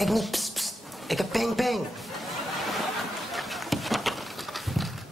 ik niet. Psst, psst. Ik heb ping ping.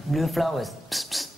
Blue flowers. Psst, psst.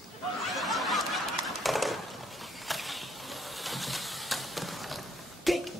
Kijk,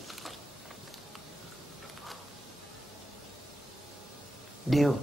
Deal.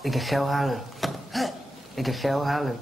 Ik ga geld halen. Ik ga geld halen.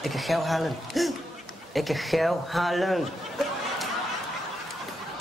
Ik ga geld halen. Ik ga geld halen.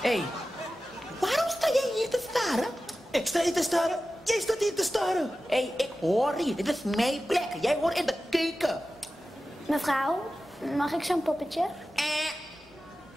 hé, hey, waarom sta jij hier te staren? Ik sta hier te staren. Jij staat hier te staren. Hé, hey, ik hoor hier, dit is mijn plek. Jij hoort in de keuken. Mevrouw, mag ik zo'n poppetje? Eh,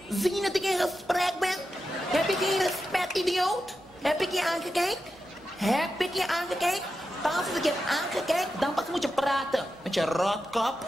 zie je dat ik in gesprek ben? Heb ik geen respect, idioot? Heb ik je aangekeken? Heb ik je aangekeken? Pas als ik je heb aangekeken, dan pas moet je praten. Met je rotkop,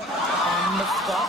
kop.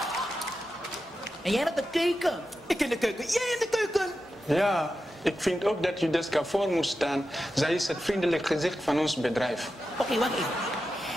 En jij naar de keuken. Ik in de keuken. Jij in de keuken. Ja, ik vind ook dat Judeska voor moet staan. Zij is het vriendelijk gezicht van ons bedrijf. Oké, wacht even.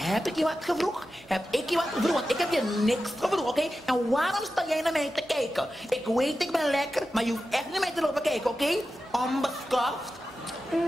Heb ik je wat gevroegd? Heb ik je wat gevroegd? Want ik heb je niks gevroegd, oké? En waarom sta jij naar mij te kijken? Ik weet, ik ben lekker, maar je hoeft echt niet naar mij te lopen kijken, oké? Onbeschoft.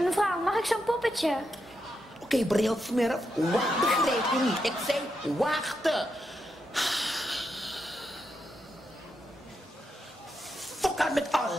Mevrouw, mag ik zo'n poppetje? Oké, okay, brilsmerf, wat begrijp je niet? Ik zei wachten. Fok haar met al.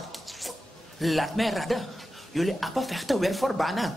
Laat mij raden. Jullie appen vechten weer voor banen.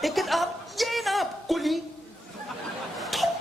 Ik een aap, jij een aap, koelie.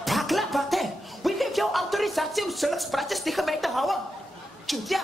Pak la paté. Wie geeft jou autorisatie om zulke praatjes tegen mij te houden? Tjoetja.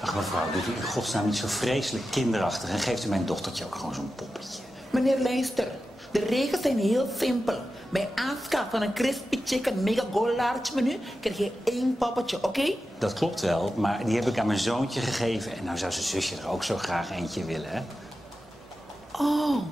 Ach mevrouw, doet u in godsnaam niet zo vreselijk kinderachtig en geeft u mijn dochtertje ook gewoon zo'n poppetje. Meneer Leister, de regels zijn heel simpel. Bij aanschaf van een crispy chicken mega gold large menu krijg je één poppetje, oké? Dat klopt wel, maar die heb ik aan mijn zoontje gegeven en nou zou zijn zusje er ook zo graag eentje willen, hè? Oh,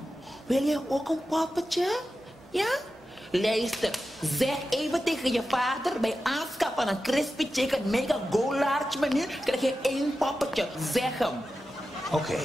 wil je ook een poppetje? Ja? Luister, zeg even tegen je vader, bij aanschaf van een crispy chicken mega gold large menu krijg je één poppetje. Zeg hem. Oké.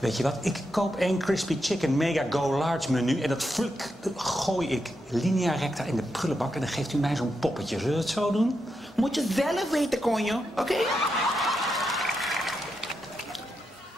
Weet je wat? Ik koop één crispy chicken mega go large menu en dat flik gooi ik linea recta in de prullenbak en dan geeft u mij zo'n poppetje. Zullen we het zo doen? Moet je zelf weten, konjo, oké?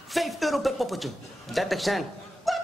Vijf euro per poppetje. 30 cent. Wat?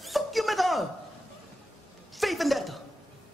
Fuck je met haar. 35,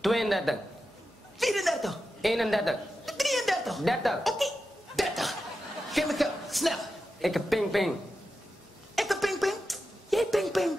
32. 34, 31. 33. 30. Oké, 30. Geef me snel. Ik heb ping ping. Ik heb ping ping. Jij ping ping.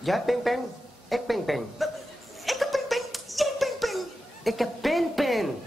Jij ping ping. Ik ping ping. Ik heb ping ping. Jij ping ping. Ik heb pin pin.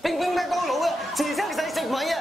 Ping ping 麦当劳啊！迟声使食米啊！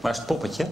Waar is het poppetje?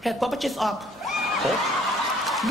Het poppetje is op. Op?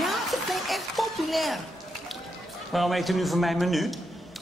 Ja, ze zijn echt populair. Waarom eet u nu van mijn menu?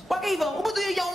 Wacht even, hoe bedoel je jouw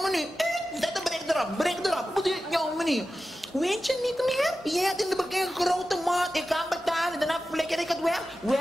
hebt in de begin grote maat, ik kan betalen, daarna flikker ik het weg. Wel,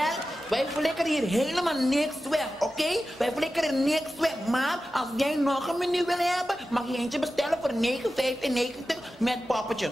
wij flikkeren hier helemaal niks weg, oké? Wij flikkeren niks weg, maar als jij nog een menu wil hebben, mag je eentje bestellen voor 9,95 met poppetje.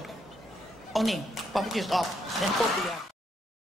Oh nee, poppetje is populair.